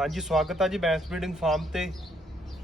ਹਾਂਜੀ, ਸਵਾਗਤ ਆ ਜੀ ਬੈਂਸ ਬਰੀਡਿੰਗ ਫਾਰਮ ਤੇ।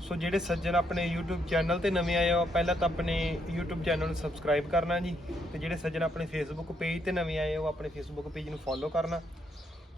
ਸੋ ਜਿਹੜੇ ਸੱਜਣ ਆਪਣੇ YouTube ਚੈਨਲ ਤੇ ਨਵੇਂ ਆਏ ਹੋ, ਪਹਿਲਾਂ ਤਾਂ ਆਪਣੇ YouTube ਚੈਨਲ ਨੂੰ ਸਬਸਕ੍ਰਾਈਬ ਕਰਨਾ ਜੀ ਤੇ ਜਿਹੜੇ ਸੱਜਣ ਆਪਣੇ Facebook ਪੇਜ ਤੇ ਨਵੇਂ ਆਏ ਹੋ, ਆਪਣੇ Facebook ਪੇਜ ਨੂੰ ਫੋਲੋ ਕਰਨਾ।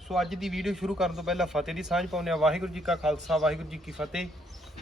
ਸੋ ਅੱਜ ਦੀ ਵੀਡੀਓ ਸ਼ੁਰੂ ਕਰਨ ਤੋਂ ਪਹਿਲਾਂ ਫਤਿਹ ਦੀ ਸਾਂਝ ਪਾਉਂਦੇ ਆ ਵਾਹਿਗੁਰੂ ਜੀ ਕਾ ਖਾਲਸਾ, ਵਾਹਿਗੁਰੂ ਜੀ ਕੀ ਫਤਿਹ।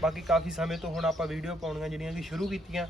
ਬਾਕੀ ਕਾਫੀ ਸਮੇਂ ਤੋਂ ਹੁਣ ਆਪਾਂ ਵੀਡੀਓ ਪਾਉਣੀਆਂ ਜਿਹੜੀਆਂ ਕਿ ਸ਼ੁਰੂ ਕੀਤੀਆਂ।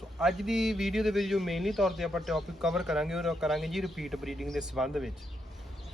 ਸੋ ਅੱਜ ਦੀ ਵੀਡੀਓ ਦੇ ਵਿੱਚ ਜੋ ਮੇਨਲੀ ਤੌਰ ਤੇ ਆਪਾਂ ਟੌਪਿਕ ਕਵਰ ਕਰਾਂਗੇ, ਉਹ ਕਰਾਂਗੇ ਜੀ ਰਿਪੀਟ ਬਰੀਡਿੰਗ ਦੇ ਸੰਬੰਧ ਵਿੱਚ।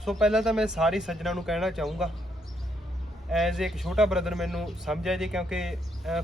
ਸੋ ਪਹਿਲਾਂ ਤਾਂ ਮੈਂ ਸਾਰੇ ਸੱਜਣਾਂ ਨੂੰ ਕਹਿਣਾ ਚਾਹੂੰਗਾ ਐਜ਼ ਇੱਕ ਛੋਟਾ ਬ੍ਰਦਰ ਮੈਨੂੰ ਸਮਝਿਆ ਜੀ, ਕਿਉਂਕਿ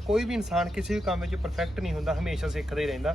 ਕੋਈ ਵੀ ਇਨਸਾਨ ਕਿਸੇ ਵੀ ਕੰਮ ਵਿੱਚ ਪਰਫੈਕਟ ਨਹੀਂ ਹੁੰਦਾ, ਹਮੇਸ਼ਾ ਸਿੱਖਦਾ ਹੀ ਰਹਿੰਦਾ।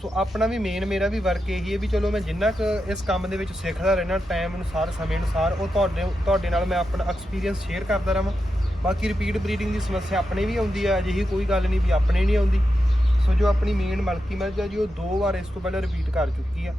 ਸੋ ਆਪਣਾ ਵੀ ਮੇਨ ਮੇਰਾ ਵੀ ਵਰਕ ਇਹੀ ਹੈ ਵੀ ਚਲੋ ਮੈਂ ਜਿੰਨਾ ਕੁ ਇਸ ਕੰਮ ਦੇ ਵਿੱਚ ਸਿੱਖਦਾ ਰਹਿਣਾ ਟਾਈਮ ਅਨੁਸਾਰ, ਸਮੇਂ ਅਨੁਸਾਰ, ਉਹ ਤੁਹਾਡੇ ਤੁਹਾਡੇ ਨਾਲ ਮੈਂ ਆਪਣਾ ਐਕਸਪੀਰੀਅੰਸ ਸ਼ੇਅਰ ਕਰਦਾ ਰਹਾਂ। ਬਾਕੀ ਰਿਪੀਟ ਬਰੀਡਿੰਗ ਦੀ ਸਮੱਸਿਆ ਆਪਣੇ ਵੀ ਆਉਂਦੀ ਆ, ਅਜਿਹੀ ਕੋਈ ਗੱਲ ਨਹੀਂ ਵੀ ਆਪਣੇ ਨਹੀਂ ਆਉਂਦੀ। ਸੋ ਜੋ ਆਪਣੀ ਮੇਨ ਮਲਕੀ ਮੱਝ ਆ ਜੀ, ਉਹ ਦੋ ਵਾਰ ਇਸ ਤੋਂ ਪਹਿਲਾਂ ਰਿਪੀਟ ਕਰ ਚੁੱਕੀ ਆ।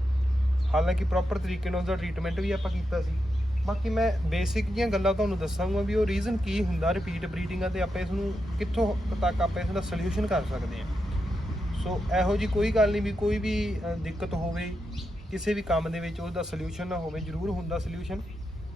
ਹਾਲਾਂਕਿ ਪ੍ਰੋਪਰ ਤਰੀਕੇ ਨਾਲ ਉਹਦਾ ਟ੍ਰੀਟਮੈਂਟ ਵੀ ਆਪਾਂ ਕੀਤਾ ਸੀ। ਬਾਕੀ ਮੈਂ ਬੇਸਿਕ ਜੀਆਂ ਗੱਲਾਂ ਤੁਹਾਨੂੰ ਦੱਸਾਂਗਾ ਵੀ ਉਹ ਰੀਜ਼ਨ ਕੀ ਹੁੰਦਾ ਰਿਪੀਟ ਬਰੀਡਿੰਗ ਤੇ ਆਪਾਂ ਇਸ ਨੂੰ ਕਿੱਥੋਂ ਤੱਕ ਆਪਾਂ ਇਸ ਦਾ ਸੋਲੂਸ਼ਨ ਕਰ ਸਕਦੇ ਹਾਂ। ਸੋ ਇਹੋ ਜੀ ਕੋਈ ਗੱਲ ਨਹੀਂ ਵੀ ਕੋਈ ਵੀ ਦਿੱਕਤ ਹੋਵੇ, ਕਿਸੇ ਵੀ ਕੰਮ ਦੇ ਵਿੱਚ ਉਹਦਾ ਸੋਲੂਸ਼ਨ ਨਾ ਹੋਵੇ, ਜ਼ਰੂਰ ਹੁੰਦਾ ਸੋਲੂਸ਼ਨ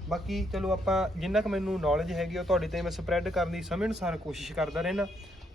ਬਾਕੀ ਚਲੋ ਆਪਾਂ ਜਿੰਨਾ ਕੁ ਮੈਨੂੰ ਨੌਲੇਜ ਹੈਗੀ ਉਹ ਤੁਹਾਡੇ ਤੇ ਮੈਂ ਸਪਰੈਡ ਕਰਨ ਦੀ ਸਮੇਂ ਅਨੁਸਾਰ ਕੋਸ਼ਿਸ਼ ਕਰਦਾ ਰਹਿਣਾ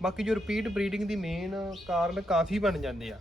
ਬਾਕੀ ਜੋ ਰਿਪੀਟ ਬਰੀਡਿੰਗ ਦੀ ਮੇਨ ਕਾਰਨ ਕਾਫੀ ਬਣ ਜਾਂਦੇ ਆ।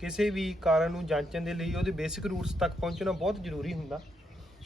ਕਿਸੇ ਵੀ ਕਾਰਨ ਨੂੰ ਜਾਂਚਣ ਦੇ ਲਈ ਉਹਦੇ ਬੇਸਿਕ ਰੂਟਸ ਤੱਕ ਪਹੁੰਚਣਾ ਬਹੁਤ ਜ਼ਰੂਰੀ ਹੁੰਦਾ।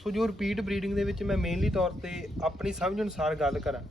ਸੋ ਜੋ ਰਿਪੀਟ ਬਰੀਡਿੰਗ ਦੇ ਵਿੱਚ ਮੈਂ ਮੇਨਲੀ ਤੌਰ ਤੇ ਆਪਣੀ ਸਮਝ ਅਨੁਸਾਰ ਗੱਲ ਕਰਾਂ,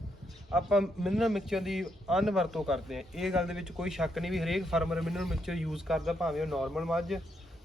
ਆਪਾਂ ਮਿਨਰਲ ਮਿਕਸਚਰ ਦੀ ਅਨਵਰਤੋਂ ਕਰਦੇ ਆ ਇਹ ਗੱਲ ਦੇ ਵਿੱਚ ਕੋਈ ਸ਼ੱਕ ਨਹੀਂ ਵੀ ਹਰੇਕ ਫਾਰਮਰ ਮਿਨਰਲ ਮਿਕਸਚਰ ਯੂਜ਼ ਕਰਦਾ, ਭਾਵੇਂ ਉਹ ਨਾਰਮਲ ਮੱਝ,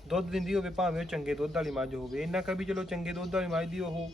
ਦੁੱਧ ਦਿੰਦੀ ਹੋਵੇ, ਭਾਵੇਂ ਉਹ ਚੰਗੇ ਦੁੱਧ ਵਾਲੀ ਮੱਝ ਹੋਵੇ। ਇੰਨਾ ਕਾ ਵੀ ਚਲੋ ਚੰਗੇ ਦੁੱਧ ਵਾਲੀ ਮੱਝ ਦੀ ਉਹ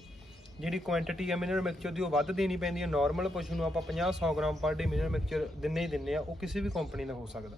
ਜਿਹੜੀ ਕੁਆਂਟੀਟੀ ਹੈ ਮਿਨਰਲ ਮਿਕਸਚਰ ਦੀ ਉਹ ਵੱਧ ਦੇਣੀ ਪੈਂਦੀ ਹੈ। ਨਾਰਮਲ ਪਸ਼ੂ ਨੂੰ ਆਪਾਂ 50 100 ਗ੍ਰਾਮ ਪਰ ਡੇ ਮਿਨਰਲ ਮਿਕਸਚਰ ਦਿੰਨੇ ਹੀ ਦਿੰਨੇ ਆ, ਉਹ ਕਿਸੇ ਵੀ ਕੰਪਨੀ ਦਾ ਹੋ ਸਕਦਾ।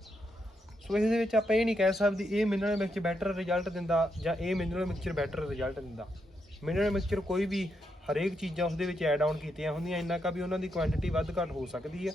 ਸੋ ਇਸ ਦੇ ਵਿੱਚ ਆਪਾਂ ਇਹ ਨਹੀਂ ਕਹਿ ਸਕਦੇ ਇਹ ਮਿਨਰਲ ਮਿਕਸਚਰ ਬੈਟਰ ਰਿਜ਼ਲਟ ਦਿੰਦਾ ਜਾਂ ਇਹ ਮਿਨਰਲ ਮਿਕਸਚਰ ਬੈਟਰ ਰਿਜ਼ਲਟ ਦਿੰਦਾ। ਮਿਨਰਲ ਮਿਕਸਚਰ ਕੋਈ ਵੀ ਹਰੇਕ ਚੀਜ਼ਾਂ ਉਸ ਦੇ ਵਿੱਚ ਐਡ ਆਨ ਕੀਤੀਆਂ ਹੁੰਦੀਆਂ, ਇੰਨਾ ਕਾ ਵੀ ਉਹਨਾਂ ਦੀ ਕੁਆਂਟੀਟੀ ਵੱਧ ਘੱਟ ਹੋ ਸਕਦੀ ਹੈ।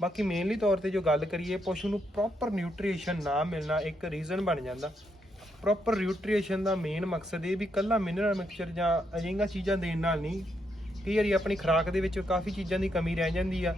ਬਾਕੀ ਮੇਨਲੀ ਤੌਰ ਤੇ ਜੋ ਗੱਲ ਕਰੀਏ, ਪਸ਼ੂ ਨੂੰ ਪ੍ਰੋਪਰ ਨਿਊਟ੍ਰੀਸ਼ਨ ਨਾ ਮਿਲਣਾ ਇੱਕ ਰੀਜ਼ਨ ਬਣ ਜਾਂਦਾ। ਪ੍ਰੋਪਰ ਨਿਊਟ੍ਰੀਸ਼ਨ ਦਾ ਮੇਨ ਮਕਸਦ ਇਹ ਵੀ ਕੱਲਾ ਮਿਨਰਲ ਮਿਕਸਚਰ ਜਾਂ ਅਜਿਹੀਆਂ ਚੀਜ਼ਾਂ ਦੇਣ ਨਾਲ ਨਹੀਂ, ਕਈ ਵਾਰੀ ਆਪਣੀ ਖੁਰਾਕ ਦੇ ਵਿੱਚ ਕਾਫੀ ਚੀਜ਼ਾਂ ਦੀ ਕਮੀ ਰਹਿ ਜਾਂਦੀ ਆ।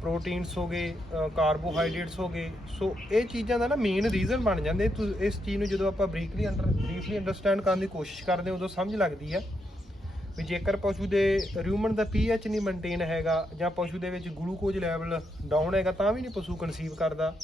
ਪ੍ਰੋਟੀਨਸ ਹੋ ਗਏ ਕਾਰਬੋਹਾਈਡਰੇਟਸ ਹੋ ਗਏ। ਸੋ ਇਹ ਚੀਜ਼ਾਂ ਦਾ ਨਾ ਮੇਨ ਰੀਜ਼ਨ ਬਣ ਜਾਂਦੇ। ਤੁ- ਇਸ ਚੀਜ਼ ਨੂੰ ਜਦੋਂ ਆਪਾਂ ਬਰੀਕਲੀ ਅੰਡਰ ਬਰੀਫਲੀ ਅੰਡਰਸਟੈਂਡ ਕਰਨ ਦੀ ਕੋਸ਼ਿਸ਼ ਕਰਦੇ ਉਦੋਂ ਸਮਝ ਲੱਗਦੀ ਆ ਵੀ ਜੇਕਰ ਪਸ਼ੂ ਦੇ ਰਿਊਮਨ ਦਾ ਪੀਐਚ ਨਹੀਂ ਮੇਨਟੇਨ ਹੈਗਾ ਜਾਂ ਪਸ਼ੂ ਦੇ ਵਿੱਚ ਗਲੂਕੋਜ਼ ਲੈਵਲ ਡਾਊਨ ਹੈਗਾ, ਤਾਂ ਵੀ ਨਹੀਂ ਪਸ਼ੂ ਕਨਸੀਵ ਕਰਦਾ।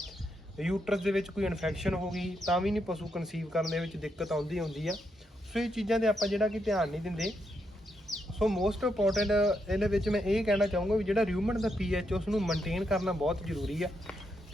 ਯੂਟਰਸ ਦੇ ਵਿੱਚ ਕੋਈ ਇਨਫੈਕਸ਼ਨ ਹੋ ਗਈ, ਤਾਂ ਵੀ ਨਹੀਂ ਪਸ਼ੂ ਕਨਸੀਵ ਕਰਨ ਦੇ ਵਿੱਚ ਦਿੱਕਤ ਆਉਂਦੀ ਹੁੰਦੀ ਆ। ਸੋ ਇਹ ਚੀਜ਼ਾਂ ਤੇ ਆਪਾਂ ਜਿਹੜਾ ਕਿ ਧਿਆਨ ਨਹੀਂ ਦਿੰਦੇ। ਸੋ ਮੋਸਟ ਇੰਪੋਰਟੈਂਟ ਇਹਦੇ ਵਿੱਚ ਮੈਂ ਇਹ ਕਹਿਣਾ ਚਾਹੂੰਗਾ ਵੀ ਜਿਹੜਾ ਰਿਊਮਨ ਦਾ ਪੀਐਚ ਉਸ ਨੂੰ ਮੇਨਟੇਨ ਕਰਨਾ ਬਹੁਤ ਜ਼ਰੂਰੀ ਆ।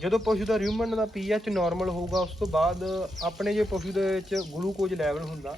ਜਦੋਂ ਪਸ਼ੂ ਦਾ ਰਿਊਮਨ ਦਾ ਪੀਐਚ ਨਾਰਮਲ ਹੋਊਗਾ, ਉਸ ਤੋਂ ਬਾਅਦ ਆਪਣੇ ਜੇ ਪਸ਼ੂ ਦੇ ਵਿੱਚ ਗਲੂਕੋਜ਼ ਲੈਵਲ ਹੁੰਦਾ,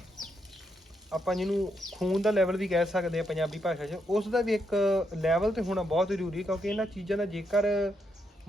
ਆਪਾਂ ਜਿਹਨੂੰ ਖੂਨ ਦਾ ਲੈਵਲ ਵੀ ਕਹਿ ਸਕਦੇ ਆ ਪੰਜਾਬੀ ਭਾਸ਼ਾ 'ਚ, ਉਸ ਦਾ ਵੀ ਇੱਕ ਲੈਵਲ ਤੇ ਹੋਣਾ ਬਹੁਤ ਜ਼ਰੂਰੀ ਕਿਉਂਕਿ ਇਹਨਾਂ ਚੀਜ਼ਾਂ ਦਾ ਜੇਕਰ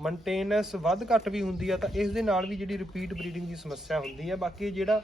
ਮੇਨਟੇਨੈਂਸ ਵੱਧ ਘੱਟ ਵੀ ਹੁੰਦੀ ਆ, ਤਾਂ ਇਸ ਦੇ ਨਾਲ ਵੀ ਜਿਹੜੀ ਰਿਪੀਟ ਬਰੀਡਿੰਗ ਦੀ ਸਮੱਸਿਆ ਹੁੰਦੀ ਆ। ਬਾਕੀ ਜਿਹੜਾ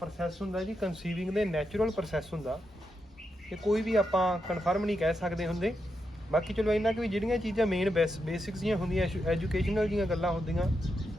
ਪ੍ਰੋਸੈਸ ਹੁੰਦਾ ਜੀ ਕਨਸੀਵਿੰਗ ਦੇ ਨੈਚੁਰਲ ਪ੍ਰੋਸੈਸ ਹੁੰਦਾ ਕਿ ਕੋਈ ਵੀ ਆਪਾਂ ਕਨਫਰਮ ਨਹੀਂ ਕਹਿ ਸਕਦੇ ਹੁੰਦੇ। ਬਾਕੀ ਚਲੋ ਇੰਨਾ ਕਿ ਵੀ ਜਿਹੜੀਆਂ ਚੀਜ਼ਾਂ ਮੇਨ ਬੇਸਿਕਸ ਜੀਆਂ ਹੁੰਦੀਆਂ ਐਜੂਕੇਸ਼ਨਲ ਜੀਆਂ ਗੱਲਾਂ ਹੁੰਦੀਆਂ,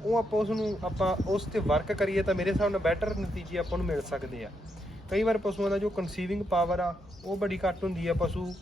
ਉਹ ਆਪਾਂ ਉਸ ਨੂੰ ਆਪਾਂ ਉਸ ਤੇ ਵਰਕ ਕਰੀਏ ਤਾਂ ਮੇਰੇ ਹਿਸਾਬ ਨਾਲ ਬੈਟਰ ਨਤੀਜੇ ਆਪਾਂ ਨੂੰ ਮਿਲ ਸਕਦੇ ਆ। ਕਈ ਵਾਰ ਪਸ਼ੂਆਂ ਦਾ ਜੋ ਕਨਸੀਵਿੰਗ ਪਾਵਰ ਆ, ਉਹ ਬੜੀ ਘੱਟ ਹੁੰਦੀ ਆ ਪਸ਼ੂ।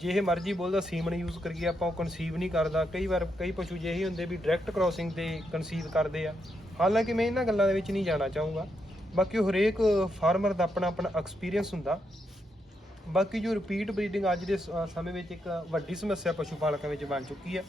ਜਿਹੇ ਮਰਜ਼ੀ ਬੋਲਦਾ ਸੀਮਨ ਯੂਜ਼ ਕਰੀਏ ਆਪਾਂ, ਉਹ ਕਨਸੀਵ ਨਹੀਂ ਕਰਦਾ। ਕਈ ਵਾਰ ਕਈ ਪਸ਼ੂ ਜਿਹੇ ਹੁੰਦੇ ਵੀ ਡਾਇਰੈਕਟ ਕ੍ਰਾਸਿੰਗ ਤੇ ਕਨਸੀਵ ਕਰਦੇ ਆ। ਹਾਲਾਂਕਿ ਮੈਂ ਇਹਨਾਂ ਗੱਲਾਂ ਦੇ ਵਿੱਚ ਨਹੀਂ ਜਾਣਾ ਚਾਹੂੰਗਾ। ਬਾਕੀ ਉਹ ਹਰੇਕ ਫਾਰਮਰ ਦਾ ਆਪਣਾ ਆਪਣਾ ਐਕਸਪੀਰੀਅੰਸ ਹੁੰਦਾ। ਬਾਕੀ ਜੋ ਰਿਪੀਟ ਬਰੀਡਿੰਗ ਅੱਜ ਦੇ ਸ- ਸਮੇਂ ਵਿੱਚ ਇੱਕ ਵੱਡੀ ਸਮੱਸਿਆ ਪਸ਼ੂ ਪਾਲਕਾਂ ਵਿੱਚ ਬਣ ਚੁੱਕੀ ਆ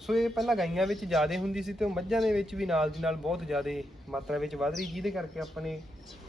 ਸੋ ਇਹ ਪਹਿਲਾਂ ਗਾਈਆਂ ਵਿੱਚ ਜ਼ਿਆਦਾ ਹੁੰਦੀ ਸੀ ਤੇ ਉਹ ਮੱਝਾਂ ਦੇ ਵਿੱਚ ਵੀ ਨਾਲ ਦੀ ਨਾਲ ਬਹੁਤ ਜ਼ਿਆਦਾ ਮਾਤਰਾ ਵਿੱਚ ਵੱਧ ਰਹੀ, ਜਿਹਦੇ ਕਰਕੇ ਆਪਣੇ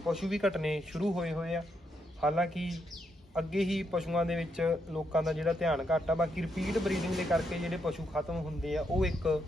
ਪਸ਼ੂ ਵੀ ਘਟਨੇ ਸ਼ੁਰੂ ਹੋਏ ਹੋਏ ਆ। ਹਾਲਾਂਕਿ ਅੱਗੇ ਹੀ ਪਸ਼ੂਆਂ ਦੇ ਵਿੱਚ ਲੋਕਾਂ ਦਾ ਜਿਹੜਾ ਧਿਆਨ ਘੱਟ ਆ, ਬਾਕੀ ਰਿਪੀਟ ਬਰੀਡਿੰਗ ਦੇ ਕਰਕੇ ਜਿਹੜੇ ਪਸ਼ੂ ਖਤਮ ਹੁੰਦੇ ਆ, ਉਹ ਇੱਕ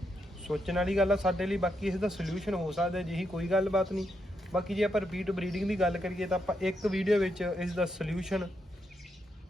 ਸੋਚਣ ਵਾਲੀ ਗੱਲ ਆ ਸਾਡੇ ਲਈ, ਬਾਕੀ ਇਸ ਦਾ ਸੋਲੂਸ਼ਨ ਹੋ ਸਕਦਾ ਜਿਹੀ ਕੋਈ ਗੱਲਬਾਤ ਨਹੀਂ। ਬਾਕੀ ਜੇ ਆਪਾਂ ਰਿਪੀਟ ਬਰੀਡਿੰਗ ਦੀ ਗੱਲ ਕਰੀਏ ਤਾਂ ਆਪਾਂ ਇੱਕ ਵੀਡੀਓ ਵਿੱਚ ਇਸ ਦਾ ਸੋਲੂਸ਼ਨ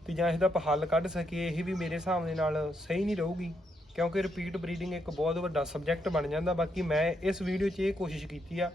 ਤੇ ਜਾਂ ਇਹਦਾ ਆਪਾਂ ਹੱਲ ਕੱਢ ਸਕੀਏ, ਇਹ ਵੀ ਮੇਰੇ ਹਿਸਾਬ ਦੇ ਨਾਲ ਸਹੀ ਨਹੀਂ ਰਹੂਗੀ। ਕਿਉਂਕਿ ਰਿਪੀਟ ਬਰੀਡਿੰਗ ਇੱਕ ਬਹੁਤ ਵੱਡਾ ਸਬਜੈਕਟ ਬਣ ਜਾਂਦਾ। ਬਾਕੀ ਮੈਂ ਇਸ ਵੀਡੀਓ 'ਚ ਇਹ ਕੋਸ਼ਿਸ਼ ਕੀਤੀ ਆ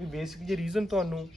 ਵੀ ਬੇਸਿਕ ਜੇ ਰੀਜ਼ਨ ਤੁਹਾਨੂੰ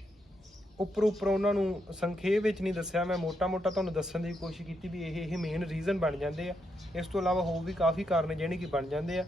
ਉੱਪਰ ਉੱਪਰ ਉਹਨਾਂ ਨੂੰ ਸੰਖੇਪ ਵਿੱਚ ਨਹੀਂ ਦੱਸਿਆ, ਮੈਂ ਮੋਟਾ-ਮੋਟਾ ਤੁਹਾਨੂੰ ਦੱਸਣ ਦੀ ਕੋਸ਼ਿਸ਼ ਕੀਤੀ ਵੀ ਇਹ ਇਹ ਮੇਨ ਰੀਜ਼ਨ ਬਣ ਜਾਂਦੇ ਆ। ਇਸ ਤੋਂ ਇਲਾਵਾ ਹੋਰ ਵੀ ਕਾਫੀ ਕਾਰਨ ਜਿਹੜੇ ਕਿ ਬਣ ਜਾਂਦੇ ਆ।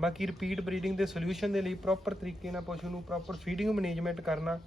ਬਾਕੀ ਰਿਪੀਟ ਬਰੀਡਿੰਗ ਦੇ ਸੋਲੂਸ਼ਨ ਦੇ ਲਈ ਪ੍ਰੋਪਰ ਤਰੀਕੇ ਨਾਲ ਪਸ਼ੂ ਨੂੰ ਪ੍ਰੋਪਰ ਫੀਡਿੰਗ ਮੈਨੇਜਮੈਂਟ ਕਰਨਾ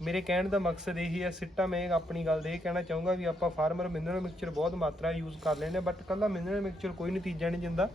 ਮੇਰੇ ਕਹਿਣ ਦਾ ਮਕਸਦ ਇਹੀ ਹੈ, ਸਿੱਟਾ ਮੈਂ ਆਪਣੀ ਗੱਲ ਦੇ ਇਹ ਕਹਿਣਾ ਚਾਹੂੰਗਾ ਵੀ ਆਪਾਂ ਫਾਰਮਰ ਮਿਨਰਲ ਮਿਕਸਚਰ ਬਹੁਤ ਮਾਤਰਾ ਯੂਜ਼ ਕਰ ਲੈਂਦੇ ਬਟ ਕੱਲਾ ਮਿਨਰਲ ਮਿਕਸਚਰ ਕੋਈ ਨਤੀਜਾ ਨਹੀਂ ਦਿੰਦਾ।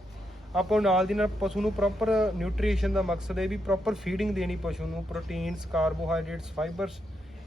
ਆਪਾਂ ਨਾਲ ਦੀ ਨਾਲ ਪਸ਼ੂ ਨੂੰ ਪ੍ਰੋਪਰ ਨਿਊਟ੍ਰੀਸ਼ਨ ਦਾ ਮਕਸਦ ਇਹ ਵੀ ਪ੍ਰੋਪਰ ਫੀਡਿੰਗ ਦੇਣੀ ਪਸ਼ੂ ਨੂੰ ਪ੍ਰੋਟੀਨਸ ਕਾਰਬੋਹਾਈਡਰੇਟਸ ਫਾਈਬਰਸ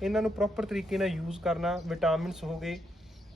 ਇਹਨਾਂ ਨੂੰ ਪ੍ਰੋਪਰ ਤਰੀਕੇ ਨਾਲ ਯੂਜ਼ ਕਰਨਾ ਵਿਟਾਮਿਨਸ ਹੋ ਗਏ।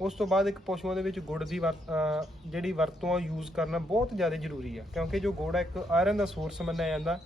ਉਸ ਤੋਂ ਬਾਅਦ ਇੱਕ ਪਸ਼ੂਆਂ ਦੇ ਵਿੱਚ ਗੁੜ ਦੀ ਵਰ- ਜਿਹੜੀ ਵਰਤੋਂ ਯੂਜ਼ ਕਰਨਾ ਬਹੁਤ ਜ਼ਿਆਦਾ ਜ਼ਰੂਰੀ ਆ, ਕਿਉਂਕਿ ਜੋ ਗੁੜ ਆ ਇੱਕ ਆਇਰਨ ਦਾ ਸੋਰਸ ਮੰਨਿਆ ਜਾਂਦਾ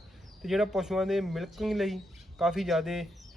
ਤੇ ਜਿਹੜਾ ਪਸ਼ੂਆਂ ਦੇ ਮਿਲਕਿੰਗ ਲਈ ਕਾਫੀ ਜ਼ਿਆਦਾ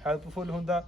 ਹੈਲਪਫੁਲ ਹੁੰਦਾ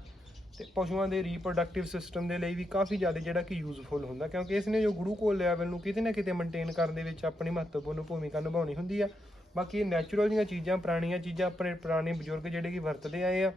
ਤੇ ਪਸ਼ੂਆਂ ਦੇ ਰੀਪਰੋਡਕਟਿਵ ਸਿਸਟਮ ਦੇ ਲਈ ਵੀ ਕਾਫੀ ਜ਼ਿਆਦਾ ਜਿਹੜਾ ਕਿ ਯੂਜ਼ਫੁਲ ਹੁੰਦਾ ਕਿਉਂਕਿ ਇਸ ਨੇ ਜੋ ਗਲੂਕੋਜ਼ ਲੈਵਲ ਨੂੰ ਕਿਤੇ ਨਾ ਕਿਤੇ ਮੇਨਟੇਨ ਕਰਨ ਦੇ ਵਿੱਚ ਆਪਣੀ ਮਹੱਤਵਪੂਰਨ ਭੂਮਿਕਾ ਨਿਭਾਉਣੀ ਹੁੰਦੀ ਆ। ਬਾਕੀ ਇਹ ਨੈਚੁਰਲ ਦੀਆਂ ਚੀਜ਼ਾਂ, ਪੁਰਾਣੀਆਂ ਚੀਜ਼ਾਂ ਆਪਣੇ ਪੁਰਾਣੇ ਬਜ਼ੁਰਗ ਜਿਹੜੇ ਕਿ ਵਰਤਦੇ ਆਏ ਆ।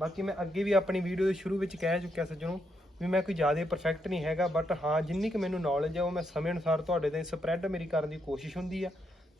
ਬਾਕੀ ਮੈਂ ਅੱਗੇ ਵੀ ਆਪਣੀ ਵੀਡੀਓ ਦੇ ਸ਼ੁਰੂ ਵਿੱਚ ਕਹਿ ਚੁੱਕਿਆ ਸੱਜਣੋ ਵੀ ਮੈਂ ਕੋਈ ਜ਼ਿਆਦਾ ਪਰਫੈਕਟ ਨਹੀਂ ਹੈਗਾ ਬਟ ਹਾਂ ਜਿੰਨੀ ਕਿ ਮੈਨੂੰ ਨੌਲੇਜ ਹੈ ਉਹ ਮੈਂ ਸਮੇਂ ਅਨੁਸਾਰ ਤੁਹਾਡੇ ਤਾਈਂ ਸਪਰੈਡ ਮੇਰੀ ਕਰਨ ਦੀ ਕੋਸ਼ਿਸ਼ ਹੁੰਦੀ ਆ।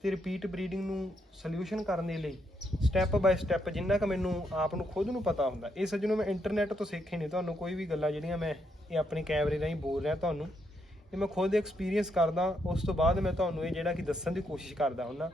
ਤੇ ਰਿਪੀਟ ਬਰੀਡਿੰਗ ਨੂੰ ਸੋਲੂਸ਼ਨ ਕਰਨ ਦੇ ਲਈ ਸਟੈਪ ਬਾਏ ਸਟੈਪ ਜਿੰਨਾ ਕਿ ਮੈਨੂੰ ਆਪ ਨੂੰ ਖੁਦ ਨੂੰ ਪਤਾ ਹੁੰਦਾ, ਇਹ ਸੱਜਣੋ ਮੈਂ ਇੰਟਰਨੈਟ ਤੋਂ ਸਿੱਖੇ ਨਹੀਂ ਤੁਹਾਨੂੰ ਕੋਈ ਵੀ ਗੱਲਾਂ ਜਿਹੜੀਆਂ ਮੈਂ ਇਹ ਆਪਣੇ ਕੈਮਰੇ ਰਾਹੀਂ ਬੋਲ ਰਿਹਾ ਤੁਹਾਨੂੰ, ਇਹ ਮੈਂ ਖੁਦ ਐਕਸਪੀਰੀਅੰਸ ਕਰਦਾ, ਉਸ ਤੋਂ ਬਾਅਦ ਮੈਂ ਤੁਹਾਨੂੰ ਇਹ ਜਿਹੜਾ ਕਿ ਦੱਸਣ ਦੀ ਕੋਸ਼ਿਸ਼ ਕਰਦਾ ਹੁੰਦਾ।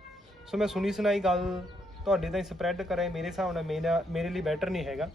ਸੋ ਮੈਂ ਸੁਣੀ ਸੁਣਾਈ ਗੱਲ ਤੁਹਾਡੇ ਤਾਈਂ ਸਪਰੈਡ ਕਰਾਂ, ਮੇਰੇ ਹਿਸਾਬ ਨਾਲ ਮੇਰਾ, ਮੇਰੇ ਲਈ ਬੈਟਰ ਨਹੀਂ ਹੈਗਾ।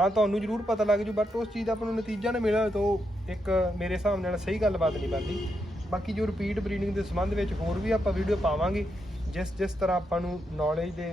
ਹਾਂ, ਤੁਹਾਨੂੰ ਜ਼ਰੂਰ ਪਤਾ ਲੱਗ ਜੂ ਬਟ ਉਸ ਚੀਜ਼ ਦਾ ਆਪਾਂ ਨੂੰ ਨਤੀਜਾ ਨਾ ਮਿਲਿਆ ਤਾਂ ਉਹ ਇੱਕ ਮੇਰੇ ਹਿਸਾਬ ਨਾਲ ਸਹੀ ਗੱਲਬਾਤ ਨਹੀਂ ਬਣਦੀ। ਬਾਕੀ ਜੋ ਰਿਪੀਟ ਬਰੀਡਿੰਗ ਦੇ ਸੰਬੰਧ ਵਿੱਚ ਹੋਰ ਵੀ ਆਪਾਂ ਵੀਡੀਓ ਪਾਵਾਂਗੇ, ਜਿਸ ਜਿਸ ਤਰ੍ਹਾਂ ਆਪਾਂ ਨੂੰ ਨੌਲੇਜ ਦੇ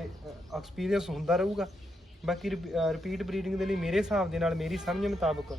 ਐਕਸਪੀਰੀਅੰਸ ਹੁੰਦਾ ਰਹੂਗਾ। ਬਾਕੀ ਰਿਪੀਟ ਬਰੀਡਿੰਗ ਦੇ ਲਈ ਮੇਰੇ ਹਿਸਾਬ ਦੇ ਨਾਲ, ਮੇਰੀ ਸਮਝ ਮੁਤਾਬਕ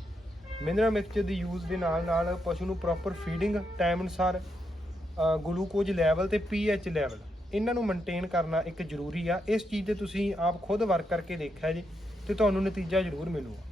ਮਿਨਰਲ ਮਿਕਸਚਰ ਦੀ ਯੂਜ਼ ਦੇ ਨਾਲ ਨਾਲ ਪਸ਼ੂ ਨੂੰ ਪ੍ਰੋਪਰ ਫੀਡਿੰਗ ਟਾਈਮ ਅਨੁਸਾਰ ਗਲੂਕੋਜ਼ ਲੈਵਲ ਤੇ ਪੀਐਚ ਲੈਵਲ ਇਹਨਾਂ ਨੂੰ ਮੇਨਟੇਨ ਕਰਨਾ ਇੱਕ ਜ਼ਰੂਰੀ ਆ। ਇਸ ਚੀਜ਼ ਤੇ ਤੁਸੀਂ ਆਪ ਖੁਦ ਵਰਕ ਕਰਕੇ ਦੇਖਿਆ ਜੀ ਤੇ ਤੁਹਾਨੂੰ ਨਤੀਜਾ ਜ਼ਰੂਰ ਮਿਲੂਗਾ।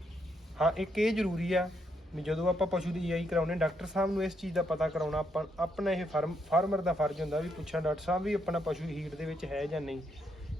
ਹਾਂ, ਇੱਕ ਇਹ ਜ਼ਰੂਰੀ ਆ ਵੀ ਜਦੋਂ ਆਪਾਂ ਪਸ਼ੂ ਦੀ ਈਆਈ ਕਰਾਉਨੇ ਡਾਕਟਰ ਸਾਹਿਬ ਨੂੰ ਇਸ ਚੀਜ਼ ਦਾ ਪਤਾ ਕਰਾਉਣਾ, ਆਪਾਂ ਆਪਣਾ ਇਹ ਫਾਰਮ, ਫਾਰਮਰ ਦਾ ਫਰਜ਼ ਹੁੰਦਾ ਵੀ ਪੁੱਛਾਂ, ਡਾਕਟਰ ਸਾਹਿਬ ਵੀ ਆਪਣਾ ਪਸ਼ੂ ਹੀਟ ਦੇ ਵਿੱਚ ਹੈ ਜਾਂ ਨਹੀਂ।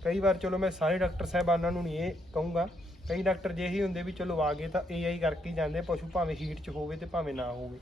ਕਈ ਵਾਰ ਚਲੋ ਮੈਂ ਸਾਰੇ ਡਾਕਟਰ ਸਾਹਿਬਾਨਾਂ ਨੂੰ ਨਹੀਂ ਇਹ ਕਹੂੰਗਾ, ਕਈ ਡਾਕਟਰ ਜੇ ਹੀ ਹੁੰਦੇ ਵੀ ਚਲੋ ਆ ਗਏ ਤਾਂ ਏਆਈ ਕਰਕੇ ਹੀ ਜਾਂਦੇ ਪਸ਼ੂ ਭਾਵੇਂ ਹੀਟ 'ਚ ਹੋਵੇ ਤੇ ਭਾਵੇਂ ਨਾ ਹੋਵੇ।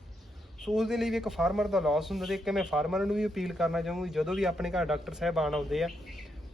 ਸੋ ਉਸ ਦੇ ਲਈ ਵੀ ਇੱਕ ਫਾਰਮਰ ਦਾ ਲਾਸ ਹੁੰਦਾ ਤੇ ਇੱਕ ਮੈਂ ਫਾਰਮਰ ਨੂੰ ਵੀ ਅਪੀਲ ਕਰਨਾ ਚਾਹੂੰਗੀ ਜਦੋਂ ਵੀ ਆਪਣੇ ਘਰ ਡਾਕਟਰ ਸਾਹਿਬਾਨ ਆਉਂਦੇ ਆ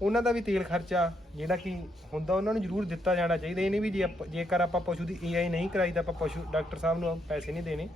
ਉਹਨਾਂ ਦਾ ਵੀ ਤੇਲ ਖਰਚਾ ਜਿਹੜਾ ਕਿ ਹੁੰਦਾ ਉਹਨਾਂ ਨੂੰ ਜ਼ਰੂਰ ਦਿੱਤਾ ਜਾਣਾ ਚਾਹੀਦਾ। ਇਹ ਨਹੀਂ ਵੀ ਜੇ ਆਪਾਂ- ਜੇਕਰ ਆਪਾਂ ਪਸ਼ੂ ਦੀ ਏਆਈ ਨਹੀਂ ਕਰਾਈ ਤਾਂ ਆਪਾਂ ਪਸ਼ੂ ਡਾਕਟਰ ਸਾਹਿਬ ਨੂੰ ਪੈਸੇ ਨਹੀਂ ਦੇਣੇ।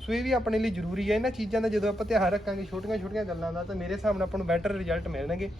ਸੋ ਇਹ ਵੀ ਆਪਣੇ ਲਈ ਜ਼ਰੂਰੀ ਹੈ। ਇਹਨਾਂ ਚੀਜ਼ਾਂ ਦਾ ਜਦੋਂ ਆਪਾਂ ਧਿਆਨ ਰੱਖਾਂਗੇ, ਛੋਟੀਆਂ ਛੋਟੀਆਂ ਗੱਲਾਂ ਦਾ, ਤਾਂ ਮੇਰੇ ਹਿਸਾਬ ਨਾਲ ਆਪਾਂ ਨੂੰ ਬੈਟਰ ਰਿਜ਼ਲਟ ਮਿਲਣਗੇ।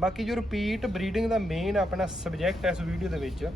ਬਾਕੀ ਜੋ ਰਿਪੀਟ ਬਰੀਡਿੰਗ ਦਾ ਮੇਨ ਆਪਣਾ ਸਬਜੈਕਟ ਹੈ ਇਸ ਵੀਡੀਓ ਦੇ ਵਿੱਚ,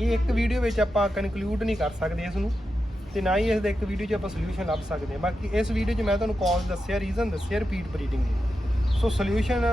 ਇਹ ਇੱਕ ਵੀਡੀਓ ਵਿੱਚ ਆਪਾਂ ਕਨਕਲੂਡ ਨਹੀਂ ਕਰ ਸਕਦੇ ਇਸ ਨੂੰ ਤੇ ਨਾ ਹੀ ਇਸ ਦਾ ਇੱਕ ਵੀਡੀਓ 'ਚ ਆਪਾਂ ਸੋਲੂਸ਼ਨ ਲੱਭ ਸਕਦੇ ਹਾਂ। ਬਾਕੀ ਇਸ ਵੀਡੀਓ 'ਚ ਮੈਂ ਤੁਹਾਨੂੰ ਕਾਜ਼ ਦੱਸਿਆ ਰੀਜ਼ਨ ਦੱਸਿਆ ਰਿਪੀਟ ਬਰੀਡਿੰਗ ਦੇ। ਸੋ ਸੋਲੂਸ਼ਨ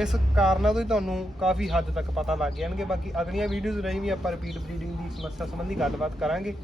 ਇਸ ਕਾਰਨਾਂ ਤੋਂ ਹੀ ਤੁਹਾਨੂੰ ਕਾਫੀ ਹੱਦ ਤੱਕ ਪਤਾ ਲੱਗ ਜਾਣਗੇ। ਬਾਕੀ ਅਗਲੀਆਂ ਵੀਡੀਓਜ਼ ਰਹੀ ਵੀ ਆਪਾਂ ਰਿਪੀਟ ਬਰੀਡਿੰਗ ਦੀ ਸਮੱਸਿਆ ਸੰਬੰਧੀ ਗੱਲਬਾਤ ਕਰਾਂਗੇ।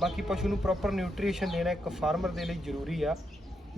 ਬਾਕੀ ਪਸ਼ੂ ਨੂੰ ਪ੍ਰੋਪਰ ਨਿਊਟ੍ਰੀਸ਼ਨ ਦੇਣਾ ਇੱਕ ਫਾਰਮਰ ਦੇ ਲਈ ਜ਼ਰੂਰੀ ਆ।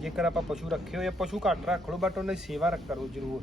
ਜੇਕਰ ਆਪਾਂ ਪਸ਼ੂ ਰੱਖੇ ਹੋਏ ਆ, ਪਸ਼ੂ ਘੱਟ ਰੱਖ ਲਓ ਬਟ ਉਹਨਾਂ ਦੀ ਸੇਵਾ ਰੱਖ ਕਰੋ ਜ਼ਰੂਰ।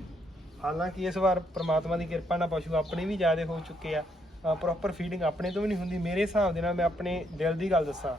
ਹਾਲਾਂਕਿ ਇਸ ਵਾਰ ਪ੍ਰਮਾਤਮਾ ਦੀ ਕਿਰਪਾ ਨਾਲ ਪਸ਼ੂ ਆਪਣੇ ਵੀ ਜ਼ਿਆਦਾ ਹੋ ਚੁੱਕੇ ਆ। ਪ੍ਰੋਪਰ ਫੀਡਿੰਗ ਆਪਣੇ ਤੋਂ ਵੀ ਨਹੀਂ ਹੁੰਦੀ। ਮੇਰੇ ਹਿਸਾਬ ਦੇ ਨਾਲ ਮੈਂ ਆਪਣੇ ਦਿਲ ਦੀ ਗੱਲ ਦੱਸਾਂ।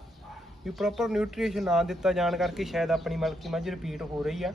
ਵੀ ਪ੍ਰੋਪਰ ਨਿਊਟ੍ਰੀਸ਼ਨ ਨਾ ਦਿੱਤਾ ਜਾਣ ਕਰਕੇ ਸ਼ਾਇਦ ਆਪਣੀ ਮਲਕੀ ਮੱਝ ਰਿਪੀਟ ਹੋ ਰਹੀ ਆ।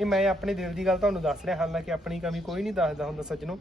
ਇਹ ਮੈਂ ਆਪਣੇ ਦਿਲ ਦੀ ਗੱਲ ਤੁਹਾਨੂੰ ਦੱਸ ਰਿਹਾ ਹਾਲਾਂਕਿ ਆਪਣੀ ਕਮੀ ਕੋਈ ਨਹੀਂ ਦੱਸਦਾ ਹੁੰਦਾ ਸੱਜਣੋ।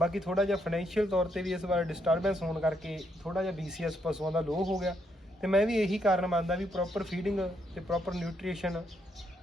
ਬਾਕੀ ਥੋੜਾ ਜਿਹਾ ਫਾਈਨੈਂਸ਼ੀਅਲ ਤੌਰ ਤੇ ਵੀ ਇਸ ਵਾਰ ਡਿਸਟਰਬੈਂਸ ਹੋਣ ਕਰਕੇ ਥੋੜਾ ਜਿਹਾ BCS ਪਸ਼ੂਆਂ ਦਾ ਲੋ ਹੋ ਗਿਆ। ਤੇ ਮੈਂ ਵੀ ਇਹੀ ਕਾਰਨ ਮੰਨਦਾ ਵੀ ਪ੍ਰੋਪਰ ਫੀਡਿੰਗ ਤੇ ਪ੍ਰੋਪਰ ਨਿਊਟ੍ਰੀਸ਼ਨ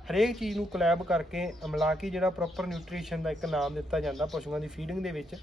ਹਰੇਕ ਚੀਜ਼ ਨੂੰ ਕੋਲੈਬ ਕਰਕੇ ਮਿਲਾ ਕੇ ਜਿਹੜਾ ਪ੍ਰੋਪਰ ਨਿਊਟ੍ਰੀਸ਼ਨ ਦਾ ਇੱਕ ਨਾਮ ਦਿੱਤਾ ਜਾਂਦਾ ਪਸ਼ੂਆਂ ਦੀ ਫੀਡਿੰਗ ਦੇ ਵਿੱਚ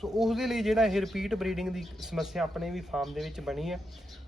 ਸੋ ਉਸ ਦੇ ਲਈ ਜਿਹੜਾ ਇਹ ਰਿਪੀਟ ਬਰੀਡਿੰਗ ਦੀ ਸਮੱਸਿਆ ਆਪਣੇ ਵੀ ਫਾਰਮ ਦੇ ਵਿੱਚ ਬਣੀ ਹੈ।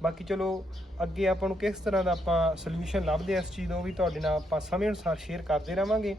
ਬਾਕੀ ਚਲੋ, ਅੱਗੇ ਆਪਾਂ ਨੂੰ ਕਿਸ ਤਰ੍ਹਾਂ ਦਾ ਆਪਾਂ ਸੋਲੂਸ਼ਨ ਲੱਭਦੇ ਆ ਇਸ ਚੀਜ਼ ਦਾ ਉਹ ਵੀ ਤੁਹਾਡੇ ਨਾਲ ਆਪਾਂ ਸਮੇਂ ਅਨੁਸਾਰ ਸ਼ੇਅਰ ਕਰਦੇ ਰਵਾਂਗੇ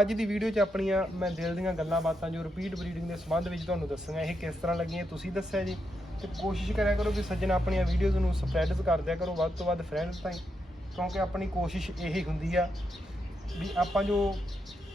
ਅੱਜ ਦੀ ਵੀਡੀਓ 'ਚ ਆਪਣੀਆਂ ਮੈਂ ਦਿਲ ਦੀਆਂ ਗੱਲਾਂ ਬਾਤਾਂ ਜੋ ਰਿਪੀਟ ਬਰੀਡਿੰਗ ਦੇ ਸੰਬੰਧ ਵਿੱਚ ਤੁਹਾਨੂੰ ਦੱਸਾਂਗਾ ਇਹ ਕਿਸ ਤਰ੍ਹਾਂ ਲੱਗੀਆਂ ਤੁਸੀਂ ਦੱਸਿਆ ਜੀ। ਤੇ ਕੋਸ਼ਿਸ਼ ਕਰਿਆ ਕਰੋ ਕਿ ਸੱਜਣ ਆਪਣੀਆਂ ਵੀਡੀਓਜ਼ ਨੂੰ ਸਪਰੈਡ ਕਰ ਦਿਆ ਕਰੋ, ਵੱਧ ਤੋਂ ਵੱਧ ਫਰੈਂਡਸ ਤਾਈਂ, ਕਿਉਂਕਿ ਆਪਣੀ ਕੋਸ਼ਿਸ਼ ਇਹੀ ਹੁੰਦੀ ਆ ਵੀ ਆਪਾਂ ਜੋ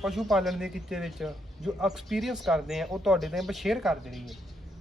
ਪਸ਼ੂ ਪਾਲਣ ਦੇ ਕਿੱਤੇ ਵਿੱਚ ਜੋ ਐਕਸਪੀਰੀਅੰਸ ਕਰਦੇ ਆ, ਉਹ ਤੁਹਾਡੇ ਨਾਲ ਸ਼ੇਅਰ ਕਰਦੇ ਰਹੀਏ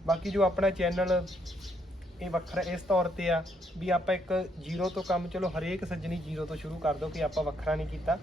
ਬਾਕੀ ਜੋ ਆਪਣਾ ਚੈਨਲ ਇਹ ਵੱਖਰਾ ਇਸ ਤੌਰ ਤੇ ਆ ਵੀ ਆਪਾਂ ਇੱਕ ਜ਼ੀਰੋ ਤੋਂ ਕੰਮ, ਚਲੋ ਹਰੇਕ ਸੱਜਣੀ ਜ਼ੀਰੋ ਤੋਂ ਸ਼ੁਰੂ ਕਰ ਦੋ ਕਿ ਆਪਾਂ ਵੱਖਰਾ ਨਹੀਂ ਕੀਤਾ।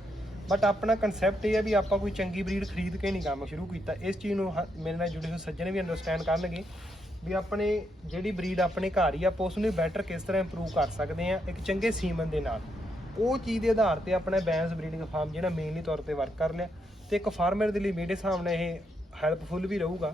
ਬਟ ਆਪਣਾ ਕਨਸੈਪਟ ਇਹ ਆ ਵੀ ਆਪਾਂ ਕੋਈ ਚੰਗੀ ਬਰੀਡ ਖਰੀਦ ਕੇ ਨਹੀਂ ਕੰਮ ਸ਼ੁਰੂ ਕੀਤਾ। ਇਸ ਚੀਜ਼ ਨੂੰ ਹ- ਮੇਰੇ ਨਾਲ ਜੁੜੇ ਹੋਏ ਸੱਜਣ ਵੀ ਅੰਡਰਸਟੈਂਡ ਕਰਨਗੇ ਵੀ ਆਪਣੇ ਜਿਹੜੀ ਬਰੀਡ ਆਪਣੇ ਘਰ ਹੀ ਆ, ਆਪਾਂ ਉਸ ਨੂੰ ਬੈਟਰ ਕਿਸ ਤਰ੍ਹਾਂ ਇੰਪਰੂਵ ਕਰ ਸਕਦੇ ਆ, ਇੱਕ ਚੰਗੇ ਸੀਮਨ ਦੇ ਨਾਲ। ਉਹ ਚੀਜ਼ ਦੇ ਆਧਾਰ ਤੇ ਆਪਣਾ ਬੈਂਸ ਬਰੀਡਿੰਗ ਫਾਰਮ ਜਿਹੜਾ ਮੇਨਲੀ ਤੌਰ ਤੇ ਵਰਕ ਕਰ ਲਿਆ ਤੇ ਇੱਕ ਫਾਰਮਰ ਦੇ ਲਈ ਮੇਰੇ ਹਿਸਾਬ ਨਾਲ ਇਹ ਹੈਲਪਫੁਲ ਵੀ ਰਹੂਗਾ,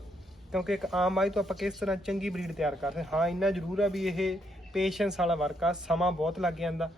ਕਿਉਂਕਿ ਇੱਕ ਆਮ ਆਈ ਤੋਂ ਆਪਾਂ ਕਿਸ ਤਰ੍ਹਾਂ ਚੰਗੀ ਬਰੀਡ ਤਿਆਰ ਕਰ ਸਕਦੇ ਹਾਂ। ਇੰਨਾ ਜ਼ਰੂਰ ਆ ਵੀ ਇਹ ਪੇਸ਼ੈਂਸ ਵਾਲਾ ਵਰਕ ਆ, ਸਮਾਂ ਬਹੁਤ ਲੱਗ ਜਾਂਦਾ।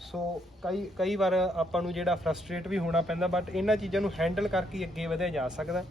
ਸੋ ਕਈ ਕਈ ਵਾਰ ਆਪਾਂ ਨੂੰ ਜਿਹੜਾ ਫਰਸਟ੍ਰੇਟ ਵੀ ਹੋਣਾ ਪੈਂਦਾ ਬਟ ਇਹਨਾਂ ਚੀਜ਼ਾਂ ਨੂੰ ਹੈਂਡਲ ਕਰਕੇ ਅੱਗੇ ਵਧਿਆ ਜਾ ਸਕਦਾ।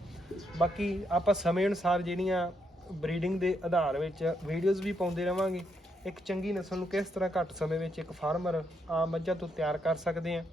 ਬਾਕੀ ਆਪਾਂ ਸਮੇਂ ਅਨੁਸਾਰ ਜਿਹੜੀਆਂ ਬਰੀਡਿੰਗ ਦੇ ਆਧਾਰ ਵਿੱਚ ਵੀਡੀਓਜ਼ ਵੀ ਪਾਉਂਦੇ ਰਵਾਂਗੇ ਇੱਕ ਚੰਗੀ ਨਸਲ ਨੂੰ ਕਿਸ ਤਰ੍ਹਾਂ ਘੱਟ ਸਮੇਂ ਵਿੱਚ ਇੱਕ ਫਾਰਮਰ ਆਮ ਮੱਝਾਂ ਤੋਂ ਤਿਆਰ ਕਰ ਸਕਦੇ ਆ?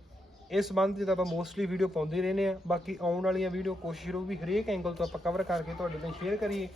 ਇਸ ਸੰਬੰਧ 'ਚ ਤਾਂ ਆਪਾਂ ਮੋਸਟਲੀ ਵੀਡੀਓ ਪਾਉਂਦੇ ਰਹਿੰਦੇ ਆ। ਬਾਕੀ ਆਉਣ ਵਾਲੀਆਂ ਵੀਡੀਓ ਕੋਸ਼ਿਸ਼ ਰਹੂ ਵੀ ਹਰੇਕ ਐਂਗਲ ਤੋਂ ਆਪਾਂ ਕਵਰ ਕਰਕੇ ਤੁਹਾਡੇ ਨਾਲ ਸ਼ੇਅਰ ਕਰੀਏ।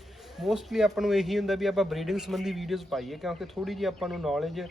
ਮੋਸਟਲੀ ਆਪਾਂ ਨੂੰ ਇਹੀ ਹੁੰਦਾ ਵੀ ਆਪਾਂ ਬਰੀਡਿੰਗ ਸੰਬੰਧੀ ਵੀਡੀਓਜ਼ ਪਾਈਏ, ਕਿਉਂਕਿ ਥੋੜੀ ਜਿਹੀ ਆਪਾਂ ਨੂੰ ਨੌਲੇਜ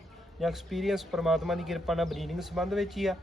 ਜਾਂ ਐਕਸਪੀਰੀਅੰਸ ਪ੍ਰਮਾਤਮਾ ਦੀ ਕਿਰਪਾ ਨਾਲ ਬਰੀਡਿੰਗ ਸੰਬੰਧ ਵਿੱਚ ਹੀ ਆ।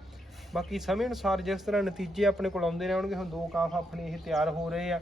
ਬਾਕੀ ਸਮੇਂ ਅਨੁਸਾਰ ਜਿਸ ਤਰ੍ਹਾਂ ਨਤੀਜੇ ਆਪਣੇ ਕੋਲ ਆਉਂਦੇ ਰਹਿਣਗੇ, ਹੁਣ ਦੋ ਕਾਫ ਆਪਣੇ ਇਹ ਤਿਆਰ ਹੋ ਰਹੇ ਆ।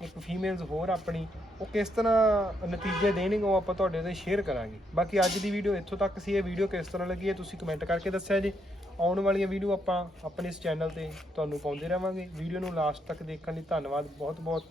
ਇੱਕ ਫੀਮੇਲਸ ਹੋਰ ਆਪਣੀ, ਉਹ ਕਿਸ ਤਰ੍ਹਾਂ ਨਤੀਜੇ ਦੇਣਗੇ ਉਹ ਆਪਾਂ ਤੁਹਾਡੇ ਨਾਲ ਸ਼ੇਅਰ ਕਰਾਂਗੇ। ਬਾਕੀ ਅੱਜ ਦੀ ਵੀਡੀਓ ਇੱਥੋਂ ਤੱਕ ਸੀ, ਇਹ ਵੀਡੀਓ ਕਿਸ ਤਰ੍ਹਾਂ ਲੱਗੀ ਹੈ ਤੁਸੀਂ ਕਮੈਂਟ ਕਰਕੇ ਦੱਸਿਆ ਜੀ। ਆਉਣ ਵਾਲੀਆਂ ਵੀਡੀਓ ਆਪਾਂ ਆਪਣੇ ਇਸ ਚੈਨਲ ਤੇ ਤੁਹਾਨੂੰ ਪਾਉਂਦੇ ਰਹਾਂਗੇ। ਵੀਡੀਓ ਨੂੰ ਲਾਸਟ ਤੱਕ ਦੇਖਣ ਲਈ ਧੰਨਵਾਦ ਬਹੁਤ ਬਹੁਤ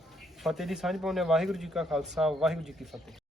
ਫਤਿਹ ਦੀ ਸਾਂਝ ਪਾਉਂਦੇ ਹਾਂ। ਵਾਹਿਗੁਰੂ ਜੀ ਕਾ ਖਾਲਸਾ, ਵਾਹਿਗੁਰੂ ਜੀ ਕੀ ਫਤਿਹ।